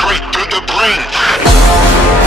straight to the brain.